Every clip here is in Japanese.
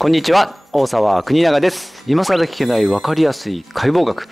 こんにちは大沢国永です。今更聞けない分かりやすい解剖学。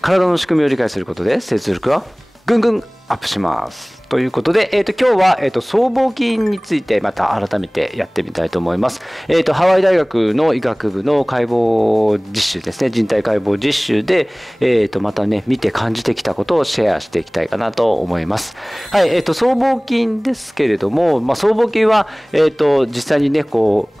体の仕組みを理解することで生存力はぐんぐんアップしますということで、えー、と今日は、えー、と僧帽筋についてまた改めてやってみたいと思います。えー、とハワイ大学の医学部の解剖実習ですね人体解剖実習で、えー、とまたね見て感じてきたことをシェアしていきたいかなと思います。はい、えー、と僧帽筋ですけれども、まあ、僧帽筋は、えー、と実際にねこう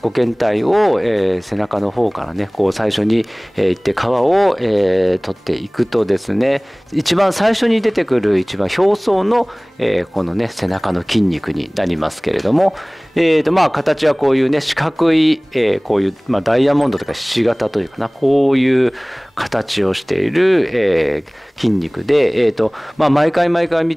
ご検体を、えー、背中の方からねこう最初に、えー、行って皮を、えー、取っていくとですね一番最初に出てくる一番表層の、えー、このね背中の筋肉になりますけれども、えーとまあ、形はこういうね四角い、えー、こういう、まあ、ダイヤモンドとかひし形というかなこういう形をしている、えー、筋肉で、えーとまあ、毎回毎回見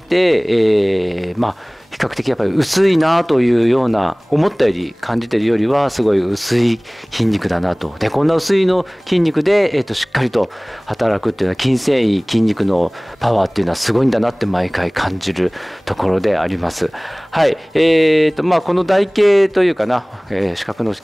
て、えー、まあ較的やっぱり薄いなというような思ったより感じてるよりはすごい薄い筋肉だなとでこんな薄いの筋肉で、えー、としっかりと働くっていうのは筋繊維筋肉のパワーっていうのはすごいんだなって毎回感じるところであります。はいえーとまあ、この台形というかな、えー、四角の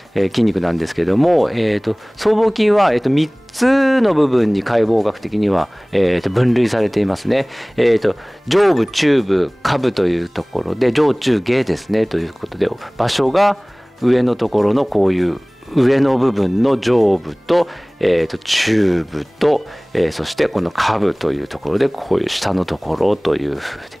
え筋肉なんですけども、えーと、僧帽筋は、えーと、3つの部分に解剖学的には、えーと、分類されていますね、えー、と上部中部下部というところで上中下ですねということで場所が上のところのこういう上の部分の上部と,、えー、と中部と、えー、そしてこの下部というところでこういう下のところというふうで。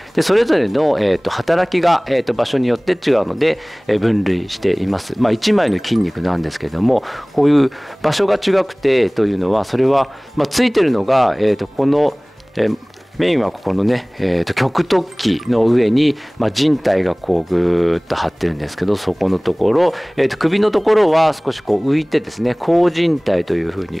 でそれぞれの、えー、と働きが、えー、と場所によって違うので、えー、分類しています、まあ、1枚の筋肉なんですけどもこういう場所が違くてというのはそれは、まあ、ついてるのが、えー、とこの、えーメインはここのね、えー、と極突起の上に、まあ、人体がこうぐーっと張ってるんですけどそこのところ、えー、と首のところは少しこう浮いてですね後人体というふうに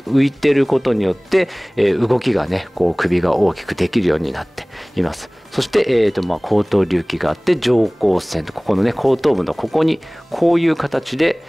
浮いてることによって、えー、動きがねこう首が大きくできるようになっています。そして、えーとまあ、後頭隆起があって上行線とここのね後頭部のここにこういう形で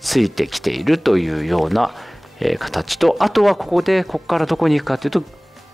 ついてきているというような、えー、形とあとはここでここからどこに行くかというと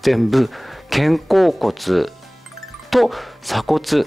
全部肩甲骨と鎖骨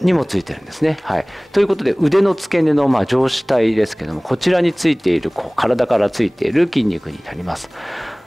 にもついてるんですね。はい、ということで腕の付け根のま上肢体ですけどもこちらについているこう体からついている筋肉になります。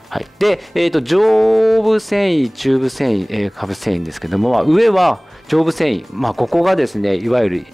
はい、で、えーと、上部繊維中部繊維、えー、下部繊維ですけども、ま、上は上部繊維、まあ、ここがですねいわゆる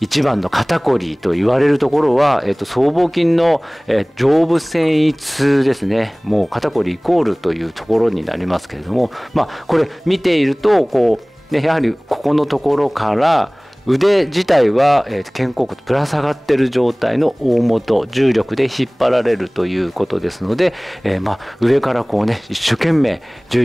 一番の肩こりと言われるところは、えっと、僧帽筋の、え上部繊維痛ですね。もう肩こりイコールというところになりますけれども、まあ、これ見ているとこう、ね、やはりここのところから腕自体は、えー、肩甲骨ぶら下がってる状態の大元重力で引っ張られるということですので、えー、まあ、上からこうね一生懸命重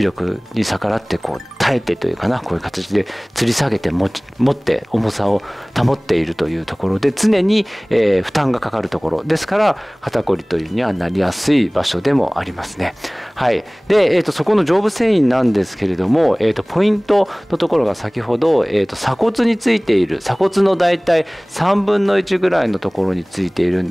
力に逆らってこう耐えてというかなこういう形で吊り下げて持って重さを保っているというところで常に、えー、負担がかかるところですから肩こりというにはなりやすい場所でもありますね。はい、で、えーと、そこの上部繊維なんですけれども、えーと、ポイントのところが先ほど、えーと、鎖骨についている鎖骨の大体3分の1ぐらいのところについているん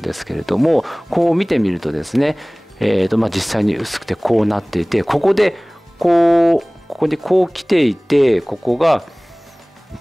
ですけれどもこう見てみるとですね、えーとまあ、実際に薄くてこうなっていてここでこうここでこう来ていてここが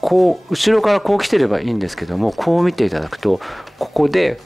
こう後ろからこう来てればいいんですけどもこう見ていただくとここで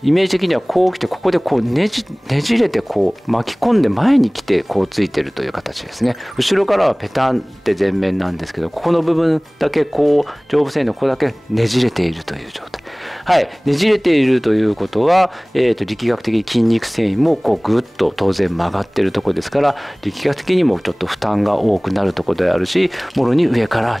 イメージ的にはこう来てここでこうねじねじれてこう巻き込んで前に来てこうついてるという形ですね。後ろからはペタンって前面なんですけどここの部分だけこう上部線のここだけねじれているという状態。はい。ねじれているということは、えーと、力学的筋肉繊維もこうぐっと当然曲がっているところですから力学的にもちょっと負担が多くなるところであるしもろに上から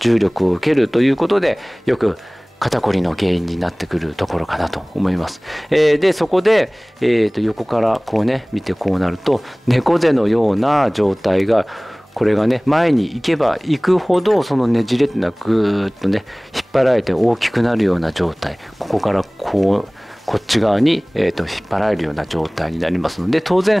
重力を受けるということでよく肩こりの原因になってくるところかなと思います。えー、でそこで、えー、と横からこうね見てこうなると猫背のような状態がこれがね前に行けば行くほどそのねじれっていうのはぐーっとね引っ張られて大きくなるような状態ここからこうこっち側に、えーと、引っ張られるような状態になりますので当然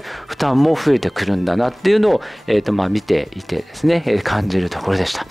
負担も増えてくるんだなっていうのを、えーとまあ、見ていてですね、感じるところでした。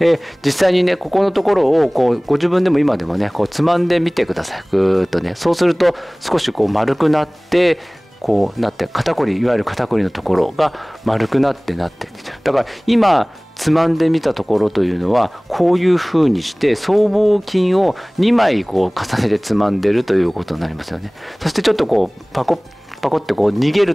えー、実際にねここのところをこうご自分でも今でもねこうつまんでみてくださいぐーっとねそうすると少しこう丸くなってこうなって肩こりいわゆる肩こりのところが丸くなってなってだから今つまんでみたところというのはこういうふうにして僧帽筋を2枚こう重ねてつまんでるということになりますよね。そしてちょっとこうパコパコってこう逃げる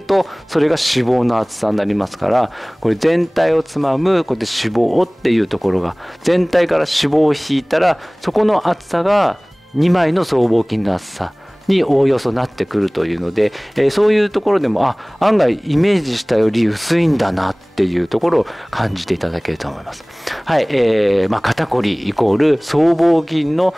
とそれが脂肪の厚さになりますからこれ全体をつまむこうやって脂肪っていうところが全体から脂肪を引いたらそこの厚さが2枚の僧帽筋の厚さにおおよそなってくるというので、えー、そういうところでもあ案外イメージしたより薄いんだなっていうところを感じていただけると思います。はい、えー、まあ、肩こりイコール僧帽筋の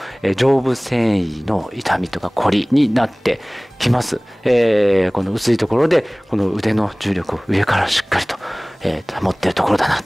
上部繊維の痛みとかこりになってきます。えー、この薄いところでこの腕の重力を上からしっかりと、えー、保ってるところだな。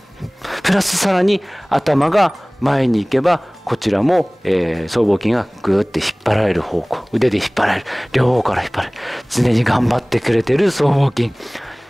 プラスさらに頭が前に行けばこちらも、えー、僧帽筋がぐーって引っ張られる方向腕で引っ張られる両方から引っ張る常に頑張ってくれてる僧帽筋。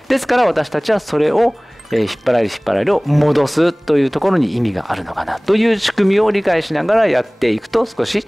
ですから私たちはそれを、えー、引っ張られる引っ張られるを戻すというところに意味があるのかなという仕組みを理解しながらやっていくと少し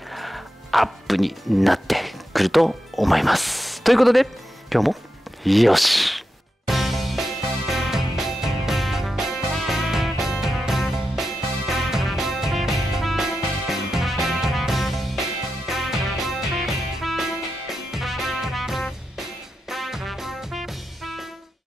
アップになってくると思います。ということで今日もよし。